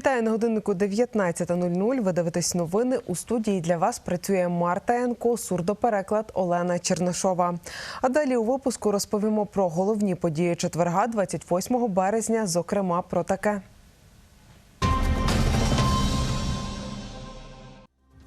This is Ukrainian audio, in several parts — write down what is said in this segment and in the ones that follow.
Вітаю на годиннику 19.00. Ви дивитесь новини. У студії для вас працює Марта Янко, сурдопереклад Олена Чернишова. А далі у випуску розповімо про головні події четверга, 28 березня, зокрема про таке.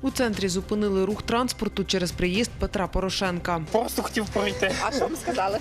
У центрі зупинили рух транспорту через приїзд Петра Порошенка. Просто хотів пройти. А що вам сказали?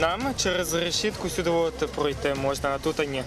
Нам через решітку сюди от пройти можна, а тут а ні.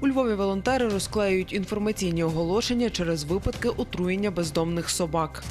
У Львові волонтери розклеюють інформаційні оголошення через випадки отруєння бездомних собак.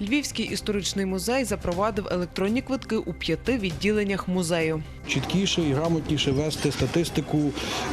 Львівський історичний музей запровадив електронні квитки у п'яти відділеннях музею. чіткіше і грамотніше вести статистику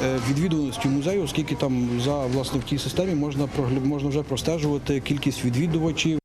е, відвідуваності музею, оскільки там за власне в тій системі можна можна вже простежувати кількість відвідувачів.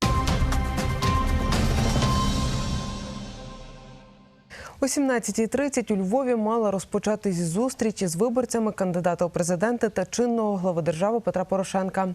О 17.30 у Львові мала розпочатись зустріч із виборцями кандидата у президенти та чинного глави держави Петра Порошенка.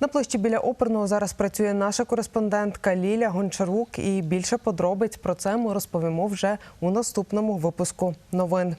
На площі біля оперного зараз працює наша кореспондентка Ліля Гончарук. І більше подробиць про це ми розповімо вже у наступному випуску новин.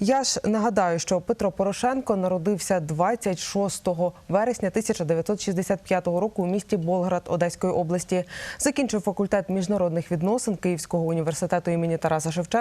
Я ж нагадаю, що Петро Порошенко народився 26 вересня 1965 року у місті Болград Одеської області. Закінчив факультет міжнародних відносин Київського університету імені Тараса Шевченка.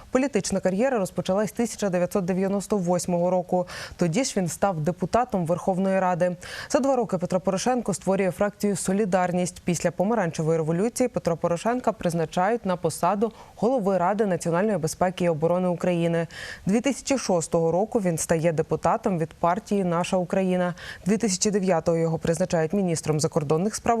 Політична кар'єра розпочалась 1998 року. Тоді ж він став депутатом Верховної Ради. За два роки Петро Порошенко створює фракцію Солідарність. Після помаранчевої революції Петро Порошенка призначають на посаду голови Ради національної безпеки і оборони України. 2006 року він стає депутатом від партії Наша Україна. 2009-го його призначають міністром закордонних справ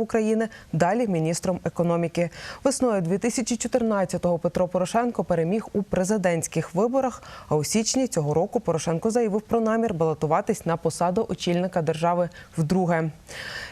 України. Далі міністром економіки. Весною 2014-го Петро Порошенко переміг у президентських виборах. А у січні цього року Порошенко заявив про намір балотуватись на посаду очільника держави вдруге.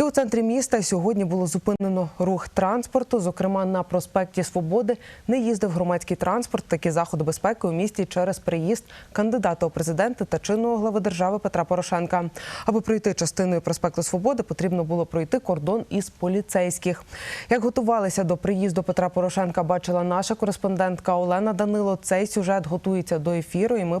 І у центрі міста сьогодні було зупинено рух транспорту. Зокрема, на проспекті Свободи не їздив громадський транспорт. Такі заходи безпеки у місті через приїзд кандидата у президенти та чинного глави держави Петра Порошенка. Аби пройти частиною проспекту Свободи, потрібно було пройти кордон із поліцейських. Як готувалися до приїзду Петра Порошенка, бачила наша кореспондентка Олена Данило. Цей сюжет готується до ефіру, і ми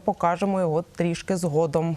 покажемо його трішки згодом.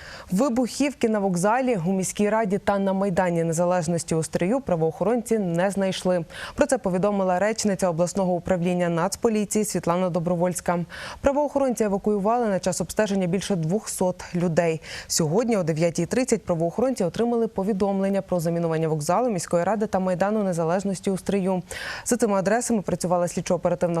Вибухівки на вокзалі у міській раді та на майдані незалежності у Стрию правоохоронці не знайшли. Про це повідомила речниця обласного управління Нацполіції Світлана Добровольська. Правоохоронці евакуювали на час обстеження більше 200 людей. Сьогодні о 9.30 правоохоронці отримали повідомлення про замінування вокзалу міської ради та майдану незалежності у Стрию. За цими адресами працювала слідчо-оперативна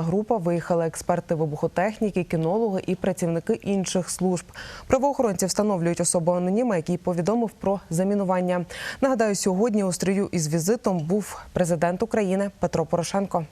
група. Виїхали експерти вибухотехніки, кінологи і працівники інших служб. Правоохоронці встановлюють особу аноніма, який повідомив про замінування. Нагадаю, сьогодні у стрію із візитом був президент України Петро Порошенко.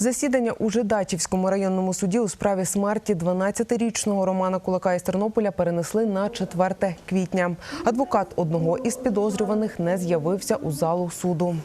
Засідання у Жидачівському районному суді у справі смерті 12-річного Романа Кулака із Тернополя перенесли на 4 квітня. Адвокат одного із підозрюваних не з'явився у залу суду.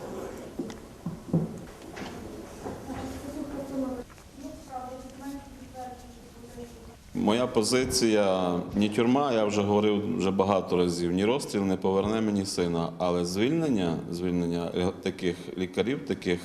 Моя позиція ні тюрма, я вже говорив вже багато разів. Ні розстріл не поверне мені сина, але звільнення, звільнення таких лікарів, таких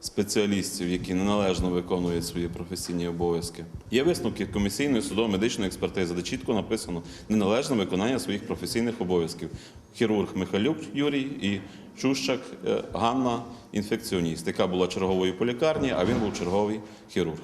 спеціалістів, які неналежно виконують свої професійні обов'язки. Є висновки комісійної судово-медичної експертизи, де чітко написано неналежне виконання своїх професійних обов'язків. Хірург Михайлюк Юрій і Чущак е, Ганна, інфекціоніст, яка була черговою по лікарні, а він був черговий хірург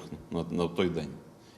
на той день.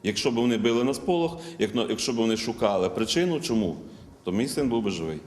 Якщо б вони били на сполох, як- якщо б вони шукали причину, чому, то мій син був би живий.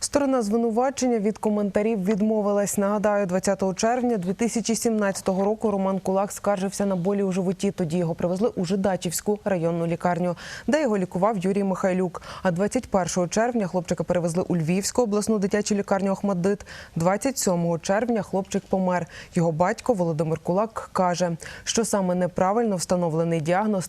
Сторона звинувачення від коментарів відмовилась. Нагадаю, 20 червня 2017 року Роман Кулак скаржився на болі у животі. Тоді його привезли у Жидачівську районну лікарню, де його лікував Юрій Михайлюк. А 21 червня хлопчика перевезли у Львівську обласну дитячу лікарню Охмаддит. 27 червня хлопчик помер. Його батько Володимир Кулак каже, що саме неправильно встановлений діагноз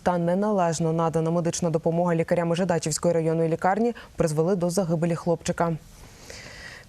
та неналежно надана медична допомога лікарями Жидачівської районної лікарні призвели до загибелі хлопчика.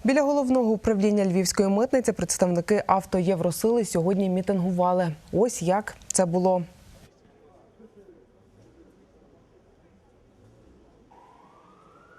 Біля головного управління Львівської митниці представники авто Євросили сьогодні мітингували. Ось як це було.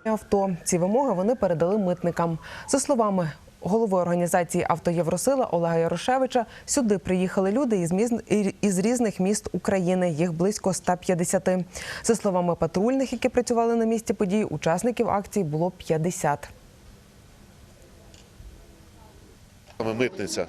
авто. Ці вимоги вони передали митникам. За словами голови організації «Авто Євросила» Олега Ярошевича, сюди приїхали люди із міст із різних міст України. Їх близько 150. За словами патрульних, які працювали на місці подій, учасників акції було 50. Саме митниця,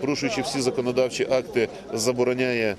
порушуючи всі законодавчі акти, забороняє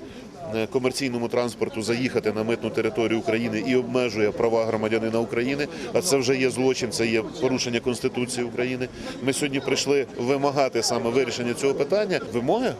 е, комерційному транспорту заїхати на митну територію України і обмежує права громадянина України. А це вже є злочин, це є порушення Конституції України. Ми сьогодні прийшли вимагати саме вирішення цього питання. Вимоги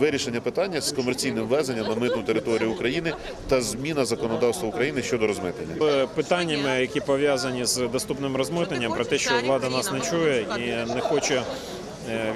вирішення питання з комерційним ввезенням на митну територію України та зміна законодавства України щодо розмитнення. Е, питаннями, які пов'язані з доступним розмитненням, про те, що влада нас не чує і не хоче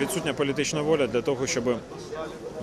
відсутня політична воля для того, щоб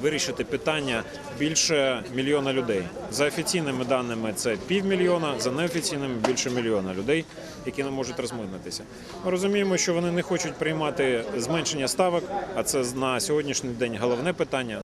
вирішити питання більше мільйона людей. За офіційними даними це півмільйона, за неофіційними більше мільйона людей, які не можуть розмитнитися. Ми розуміємо, що вони не хочуть приймати зменшення ставок, а це на сьогоднішній день головне питання.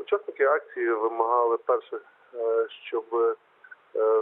Учасники акції вимагали перше, е, щоб е,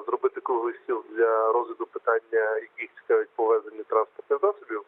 зробити круглий стіл для розгляду питання, яких цікавить повезення транспортних засобів.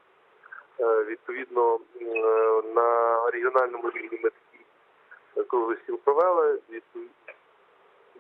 Е, Відповідно, е, на регіональному рівні ми такі круглий стіл провели.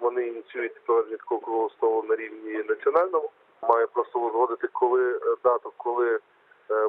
Вони ініціюють проведення такого круглого столу на рівні національному. Має просто узгодити, коли е, дату, коли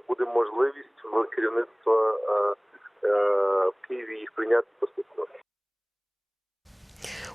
буде можливість в керівництва в Києві їх прийняти поступово.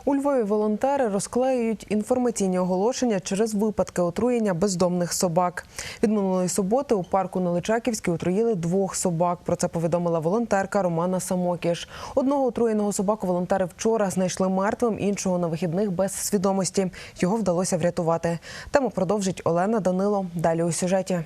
У Львові волонтери розклеюють інформаційні оголошення через випадки отруєння бездомних собак. Від минулої суботи у парку на Личаківській отруїли двох собак. Про це повідомила волонтерка Романа Самокіш. Одного отруєного собаку волонтери вчора знайшли мертвим, іншого на вихідних без свідомості. Його вдалося врятувати. Тему продовжить Олена Данило. Далі у сюжеті.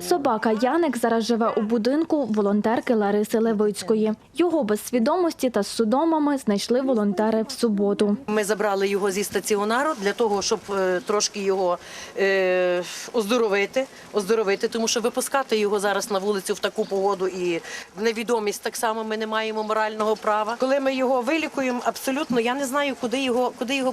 Собака Яник зараз живе у будинку волонтерки Лариси Левицької. Його без свідомості та з судомами знайшли волонтери в суботу. Ми забрали його зі стаціонару для того, щоб е, трошки його е, оздоровити, оздоровити, тому що випускати його зараз на вулицю в таку погоду і в невідомість так само ми не маємо морального права. Коли ми його вилікуємо, абсолютно я не знаю, куди його, куди його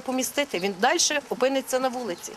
помістити. Він далі опиниться на вулиці.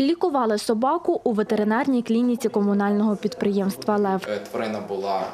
Лікували собаку у ветеринарній клініці комунального підприємства Лев. Е, Тварина була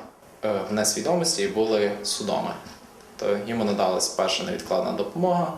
е, в несвідомості і були судоми. То йому надалась перша невідкладна допомога,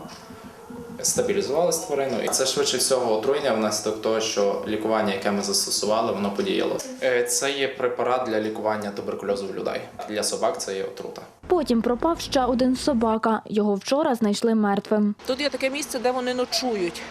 стабілізувалась тварину. І це швидше всього отруєння внаслідок того, що лікування, яке ми застосували, воно подіяло. Е, Це є препарат для лікування туберкульозу в людей. Для собак це є отрута. Потім пропав ще один собака. Його вчора знайшли мертвим. Тут є таке місце, де вони ночують.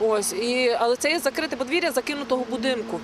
Ось і але це є закрите подвір'я закинутого будинку.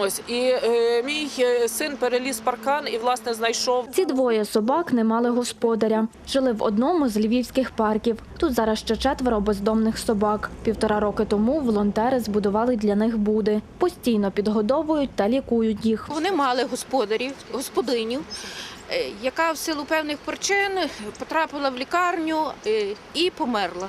Ось і е, мій е, син переліз паркан і власне знайшов Ці двоє собак не мали господаря. Жили в одному з львівських парків. Тут зараз ще четверо бездомних собак. Півтора роки тому волонтери збудували для них буди. Постійно підгодовують та лікують їх. Вони мали господарів, господиню, е, яка в силу певних причин потрапила в лікарню е, і померла.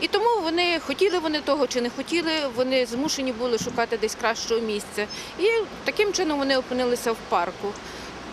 І тому вони хотіли вони того чи не хотіли, вони змушені були шукати десь кращого місця. І таким чином вони опинилися в парку.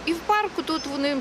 І в парку тут вони.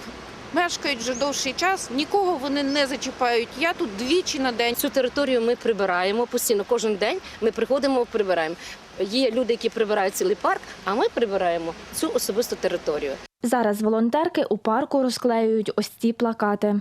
Мешкають вже довший час, нікого вони не зачіпають. Я тут двічі на день. Цю територію ми прибираємо постійно. Кожен день ми приходимо, прибираємо. Є люди, які прибирають цілий парк, а ми прибираємо цю особисту територію. Зараз волонтерки у парку розклеюють ось ці плакати.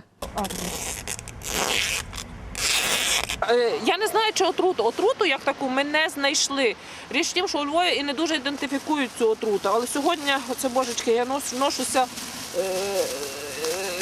Е, Я не знаю, чи отруту. Отруту як таку ми не знайшли. Річ в тім, що у Львові і не дуже ідентифікують цю отруту. Але сьогодні, оце божечки, я нос- ношуся.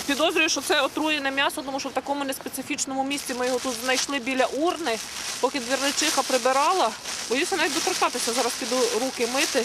Підозрюю, що це отруєне м'ясо, тому що в такому неспецифічному місці ми його тут знайшли біля урни, поки двірничиха прибирала. Боюся навіть доторкатися, зараз піду руки мити.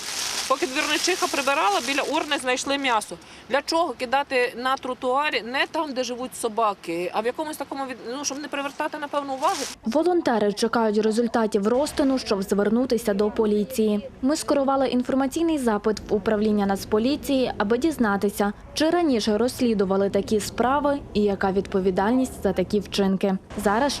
Поки двірничиха прибирала, біля урни знайшли м'ясо. Для чого кидати на тротуарі не там, де живуть собаки, а в якомусь такому від... ну, щоб не привертати напевно уваги. Волонтери чекають результатів розтину, щоб звернутися до поліції. Ми скерували інформаційний запит в управління Нацполіції, аби дізнатися, чи раніше розслідували такі справи і яка відповідальність за такі вчинки. Зараз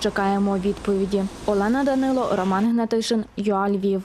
чекаємо відповіді. Олена Данило, Роман Гнатишин, ЮА Львів.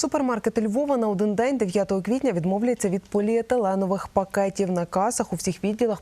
Супермаркети Львова на один день 9 квітня відмовляться від поліетиленових пакетів. На касах у всіх відділах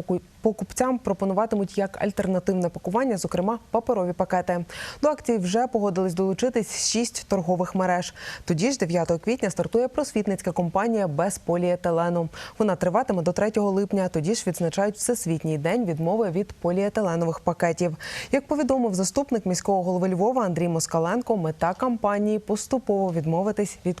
покупцям пропонуватимуть як альтернативне пакування, зокрема паперові пакети. До акції вже погодились долучитись шість торгових мереж. Тоді ж 9 квітня стартує просвітницька компанія без поліетилену. Вона триватиме до 3 липня. Тоді ж відзначають Всесвітній день відмови від поліетиленових пакетів. Як повідомив заступник міського голови Львова Андрій Москаленко, мета кампанії поступово відмовитись від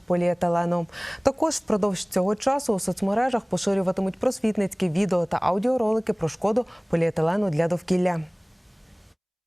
поліетилену. Також впродовж цього часу у соцмережах поширюватимуть просвітницькі відео та аудіоролики про шкоду поліетилену для довкілля.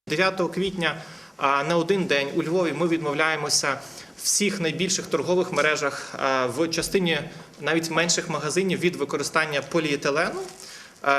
9 квітня на один день у Львові ми відмовляємося всіх найбільших торгових мережах в частині навіть менших магазинів від використання поліетилену.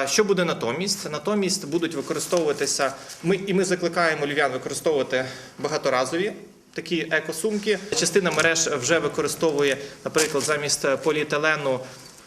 Що буде натомість? Натомість будуть використовуватися. Ми і ми закликаємо львів'ян використовувати багаторазові. Такі екосумки. Частина мереж вже використовує, наприклад, замість поліетилену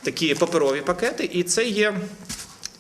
такі паперові пакети, і це є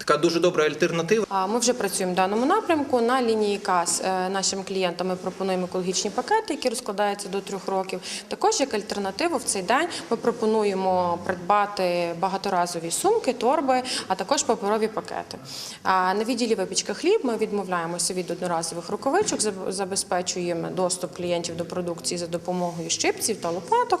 така дуже добра альтернатива. Ми вже працюємо в даному напрямку. На лінії КАС е, нашим клієнтам ми пропонуємо екологічні пакети, які розкладаються до трьох років. Також як альтернативу в цей день ми пропонуємо придбати багаторазові сумки, торби, а також паперові пакети. На відділі випічка хліб ми відмовляємося від одноразових рукавичок, забезпечуємо доступ клієнтів до продукції за допомогою щипців та лопаток.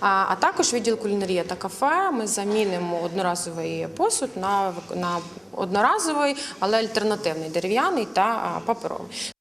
А також відділ кулінарія та кафе. Ми замінимо одноразовий посуд на на одноразовий, але альтернативний дерев'яний та паперовий.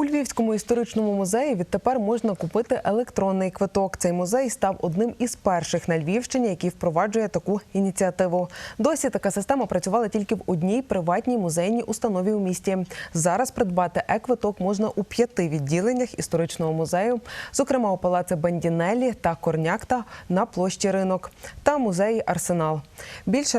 У Львівському історичному музеї відтепер можна купити електронний квиток. Цей музей став одним із перших на Львівщині, який впроваджує таку ініціативу. Досі така система працювала тільки в одній приватній музейній установі у місті. Зараз придбати е-квиток можна у п'яти відділеннях історичного музею, зокрема у палаці Бандінелі та Корнякта на площі ринок та музеї Арсенал. Більше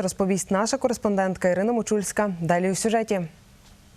розповість наша кореспондентка Ірина Мочульська. Далі у сюжеті.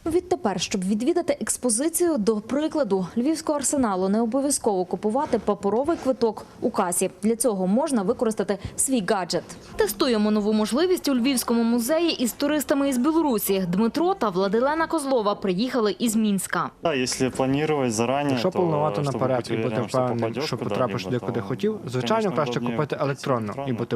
Відтепер, щоб відвідати експозицію, до прикладу, львівського арсеналу не обов'язково купувати паперовий квиток у касі. Для цього можна використати свій гаджет. Тестуємо нову можливість у Львівському музеї із туристами із Білорусі. Дмитро та Владилена Козлова приїхали із Мінська. Якщо планувати зарані, Якщо планувати наперед і бути уверенным, що впевненим, що потрапиш куди-либо, куди хотів, звичайно, краще купити електронно і бути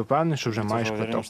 впевнений, що вже маєш квиток.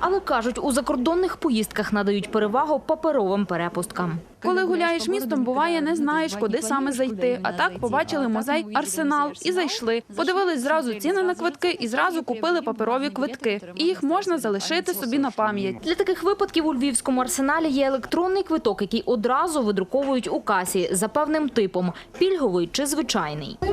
Але кажуть, у закордонних поїздках надають перевагу паперовим перепусткам. Коли гуляєш містом, буває, не знаєш, куди саме зайти. А так побачили музей Арсенал і зайшли. Подивились зразу ціни на квитки і зразу купили паперові квитки. І їх можна залишити собі на пам'ять. Для таких випадків у львівському арсеналі є електронний квиток, який одразу видруковують у касі за певним типом пільговий чи звичайний. Я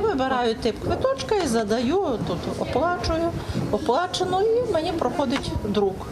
вибираю тип квиточка і задаю тут, оплачую, оплачено, і мені проходить друк.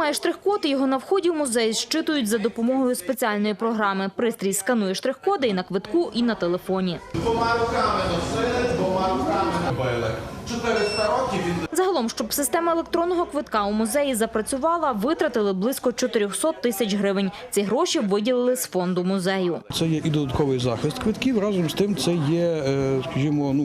Має штрих-код, його на вході в музей зчитують за допомогою спеціальної програми. Пристрій сканує штрих-коди і на квитку, і на телефоні. Двома руками носили, двома 400 років від Загалом, щоб система електронного квитка у музеї запрацювала, витратили близько 400 тисяч гривень. Ці гроші виділили з фонду музею. Це є і додатковий захист квитків. Разом з тим, це є, е, скажімо, ну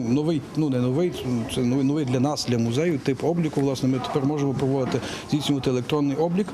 новий, ну не новий, це новий, новий для нас, для музею, тип обліку. Власне, ми тепер можемо проводити здійснювати електронний облік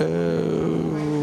е,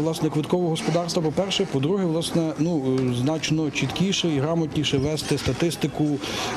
власне квиткового господарства. По перше, по-друге, власне, ну е, значно чіткіше і грамотніше вести статистику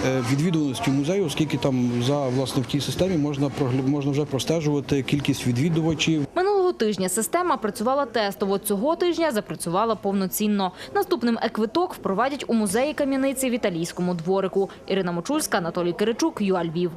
е, відвідуваності музею, оскільки там за власне в тій системі можна можна вже простежувати кількість відвідувачів. Минулого тижня система працювала тестово. Цього тижня запрацювала повноцінно. Наступним е-квиток впровадять у музеї кам'яниці в італійському дворику. Ірина Мочульська, Анатолій Киричук, ЮА Львів.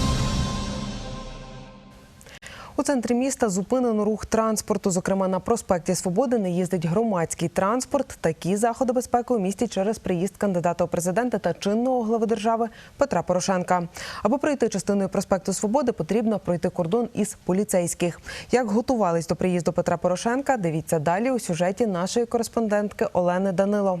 У центрі міста зупинено рух транспорту. Зокрема, на проспекті Свободи не їздить громадський транспорт. Такі заходи безпеки у місті через приїзд кандидата у президенти та чинного глави держави Петра Порошенка. Аби пройти частиною проспекту Свободи, потрібно пройти кордон із поліцейських. Як готувались до приїзду Петра Порошенка, дивіться далі у сюжеті нашої кореспондентки Олени Данило.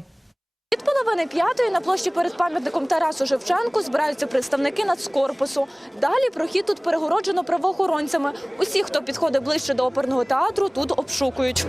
Від половини п'ятої на площі перед пам'ятником Тарасу Шевченку збираються представники нацкорпусу. Далі прохід тут перегороджено правоохоронцями. Усі, хто підходить ближче до оперного театру, тут обшукують.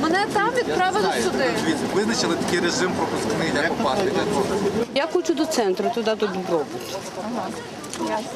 Мене там відправили сюди. Визначили такий режим пропускний для попасти. Я хочу до центру, туди до добробут.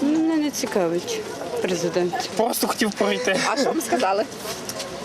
Мене не цікавить президент. Просто хотів пройти. А що вам сказали?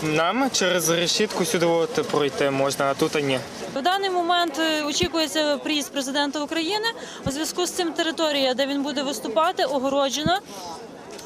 Нам через решітку сюди пройти можна, а тут ні. В даний момент е, очікується приїзд президента України. У зв'язку з цим територія, де він буде виступати, огороджена.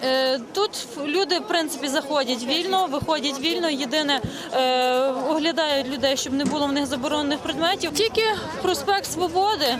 Е, Тут люди, в принципі, заходять вільно, виходять вільно. Єдине е, оглядають людей, щоб не було в них заборонених предметів. Тільки проспект Свободи.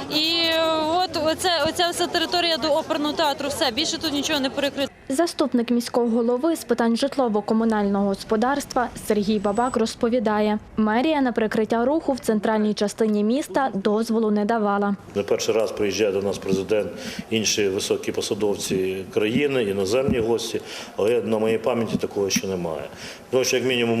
І от оце, оця вся територія до оперного театру. Все більше тут нічого не перекрито. Заступник міського голови з питань житлово-комунального господарства Сергій Бабак розповідає, мерія на прикриття руху в центральній частині міста дозволу не давала. Не перший раз приїжджає до нас президент, інші високі посадовці країни, іноземні гості, але на моїй пам'яті такого ще немає. Тому що як мінімум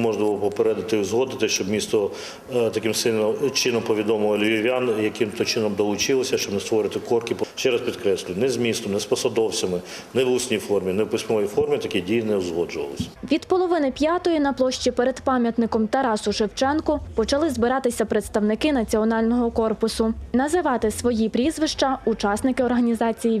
можна було попередити і узгодити, щоб місто е, таким сильним чином повідомило львів'ян, яким то чином долучилося, щоб не створити корки. Ще раз підкреслю, не з містом, не з посадовцями, не в усній формі, не в письмовій формі такі дії не узгоджувалися. Від половини п'ятої на площі перед пам'ятником Тарасу Шевченку почали збиратися представники національного корпусу. Називати свої прізвища учасники організації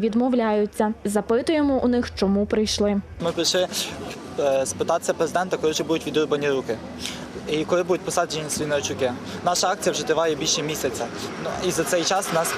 відмовляються. Запитуємо у них, чому прийшли. Ми прийшли е, спитатися президента, коли ж будуть відрубані руки. І коли будуть посаджені свинарчуки. Наша акція вже триває більше місяця. Ну, і за цей час нас,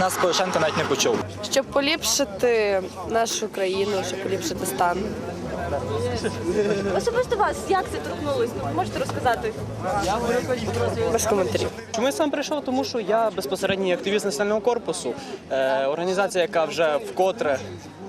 нас Порошенко навіть не почув. Щоб поліпшити нашу країну, щоб поліпшити стан. Особисто вас як це торкнулось? Можете розказати? Без коментарів. Чому я сам прийшов? Тому що я безпосередній активіст національного корпусу, е, організація, яка вже вкотре,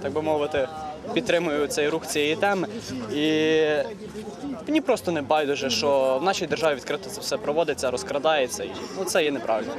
так би мовити, підтримує цей рух цієї теми. І мені просто не байдуже, що в нашій державі відкрито це все проводиться, розкрадається. І, ну, це є неправильно.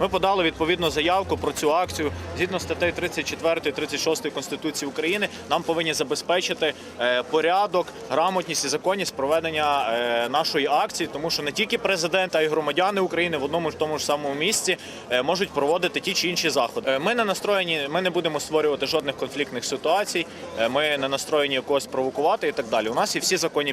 Ми подали відповідну заявку про цю акцію. Згідно статей 34 36 Конституції України, нам повинні забезпечити е, порядок, грамотність і законність проведення е, нашої акції, тому що не тільки президент, а й громадяни України в одному ж тому ж самому місці е, можуть проводити ті чи інші заходи. Ми не настроєні, ми не будемо створювати жодних конфліктних ситуацій. Ми не настроєні когось провокувати і так далі. У нас є всі законні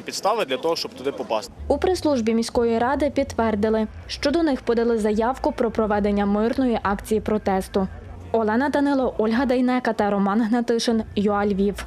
підстави для того, щоб туди попасти. У прес-службі міської ради підтвердили, що до них подали заявку про проведення мирної акції протесту. Олена Данило, Ольга Дайнека та Роман Гнатишин. ЮА Львів.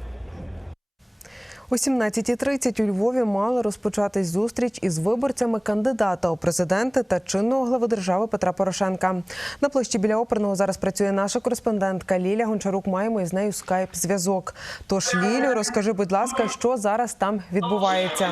О 17.30 у Львові мала розпочатись зустріч із виборцями кандидата у президенти та чинного глави держави Петра Порошенка. На площі біля оперного зараз працює наша кореспондентка Ліля Гончарук. Маємо із нею скайп-зв'язок. Тож, Лілю, розкажи, будь ласка, що зараз там відбувається.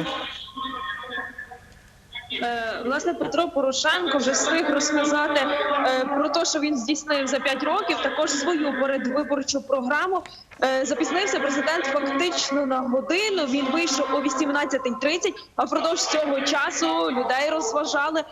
Е, Власне, Петро Порошенко вже встиг розказати е, про те, що він здійснив за 5 років, також свою передвиборчу програму. Е, Запізнився президент фактично на годину. Він вийшов о 18.30, а впродовж цього часу людей розважали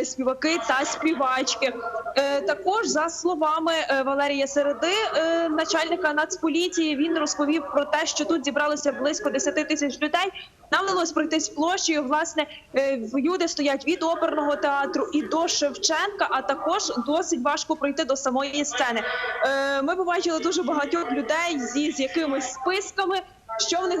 співаки та співачки. Е, Також за словами е, Валерія Середи, е, начальника Нацполіції, він розповів про те, що тут зібралося близько 10 тисяч людей. Нам вдалося пройтись площею. Власне, е, люди стоять від оперного театру і до Шевченка, а також досить важко пройти до самої сцени. Е, Ми побачили дуже багатьох людей зі з якимись списками. Що в них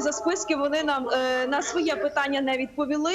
за списки? Вони нам е, на своє питання не відповіли.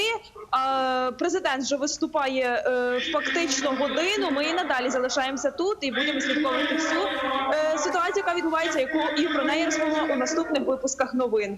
Президент вже виступає е, фактично годину. Ми і надалі залишаємося тут і будемо слідковувати всю е, ситуацію, яка відбувається, яку і про неї розповімо у наступних випусках новин.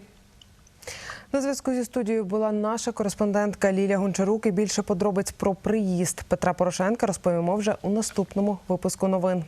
На зв'язку зі студією була наша кореспондентка Ліля Гончарук. І більше подробиць про приїзд Петра Порошенка розповімо вже у наступному випуску новин.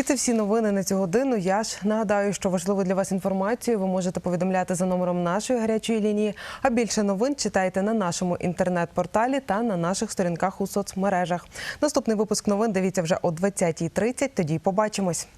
І це всі новини на цю годину. Я ж нагадаю, що важливу для вас інформацію ви можете повідомляти за номером нашої гарячої лінії. А більше новин читайте на нашому інтернет-порталі та на наших сторінках у соцмережах. Наступний випуск новин дивіться вже о 20.30. Тоді побачимось.